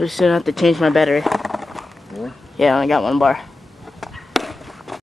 We still have to change my battery. Really? Yeah, I only got one bar.